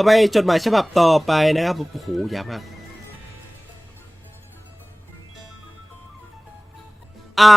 ต่อไปจดหมายฉบับต่อไปนะครับโอ้โหยาวมากอ่า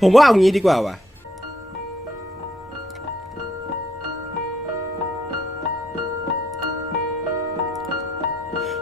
ผมว่าเอางี้ดีกว่าว่ะ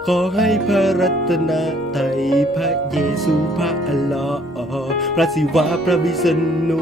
ขอให้พระรัตนตรัยพระเยซูพระอัลลอฮ์พระศิวะพระวิษณุ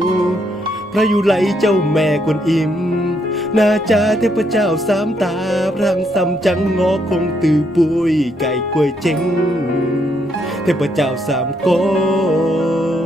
พระยุไลเจ้าแม่กวนอิม นาจาเทพเจ้าสามตาพรังซัมจังงอคงตือปุยไก่กล้วยเจ๋งเทพเจ้าสามกอ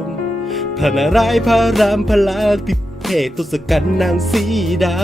งพระนารายพระรามพระลาภิเพศทศกัณฐ์นางสีดา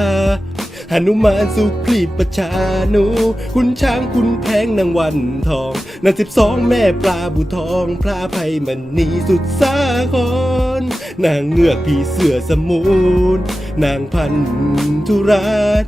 หนุมานสุครีประชานุคุณช้างคุณแพงนางวันทองนางสิบสองแม่ปลาบุทอง พระภัยมันนีสุดสาครนางเงือกผีเสือสมุนนางพันธุราช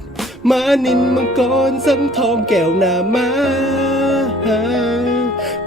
มานินมังกรสังทองแก้วนามา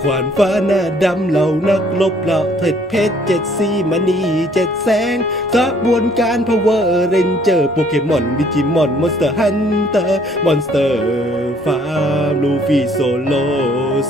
ขวานฟ้าหน้าดำเหล่านักลบเหล่าเถิดเพชรเจ็ดสีมณีเจ็ดแสงกระบวนการพาวเวอร์เรนเจอร์โปเกมอนดิจิมอนมอนสเตอร์ฮันเตอร์มอนสเตอร์ฟาร์มลูฟี่โซโล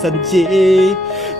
ซันจิ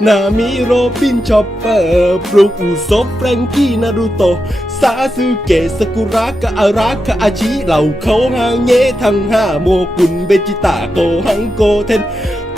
นามิโรบินชอปเปอร์ปลูกอุซบแฟรงกี้นารูโตะซาสึเกะสกุระกะอารักะอาชิเหล่าเขาฮางเงทั้งห้าโมกุนเบจิตาโกฮังโกเทน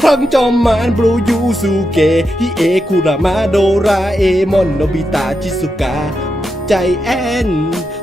ทั้งจอมมารบรูยูสุเกะฮิเอคุรามาโดราเอมอนโนบิตาชิสุกะใจแอน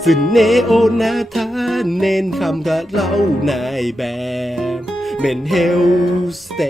สึนเนโอนาธานเน้นคำกับเล่านายแบบเมนเฮลสเต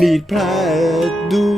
นีดพระดู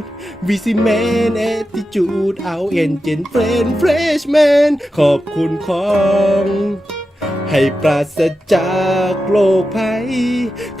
ดวิซิแมนแอติจูดเอาเอ็นเจนเฟรนเฟรชแมนขอบคุณของ ให้ปราศจากโรคภัย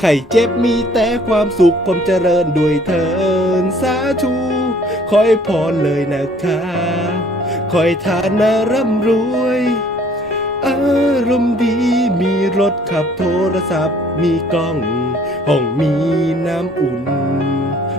ไข้เจ็บมีแต่ความสุขความเจริญด้วยเถินสาธุคอยพรเลยนะคะคอยฐานะร่ำรวยอารมณ์ดีมีรถขับโทรศัพท์ มีกล้อง ห้องมีน้ำอุ่น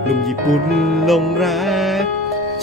หนุ่มญี่ปุ่นลงรัก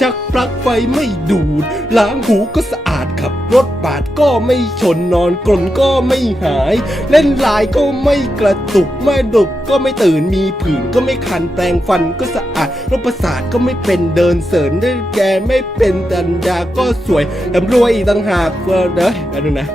ชักปลั๊กไฟไม่ดูด ล้างหูก็สะอาดขับ รถปาดก็ไม่ชนนอนกลนก็ไม่หาย เล่นลายก็ไม่กระตุกไม่ดุกก็ไม่ตื่นมีผื่นก็ไม่คันแปลงฟันก็สะอาดรถประสาทก็ไม่เป็นเดินเสริญได้แกไม่เป็นตันยาก็สวยแถมรวยอีกต่างหากเออเด้ออันนึงนะ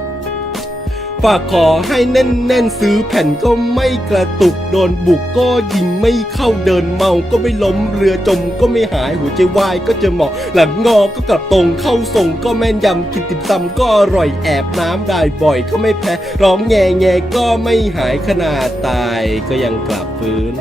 ฝากขอให้แน่นๆซื้อแผ่นก็ไม่กระตุกโดนบุกก็ยิงไม่เข้าเดินเมาก็ไม่ล้มเรือจมก็ไม่หายหัวใจวายก็จะเหมาะหลังงอก็กลับตรงเข้าส่งก็แม่นยำกินติดซำก็อร่อยแอบน้ำได้บ่อยก็ไม่แพ้ร้องแง่แงก็ไม่หายขนาดตายก็ยังกลับฟื้น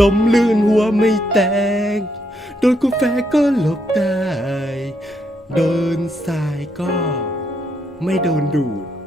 ล้มลื่นหัวไม่แตกโดนกาแฟก็หลบได้เดินสายก็ไม่โดนดูด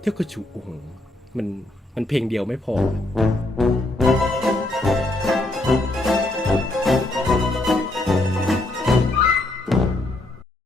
เที่ยวกระฉุโอ้โหมันมันเพลงเดียวไม่พอ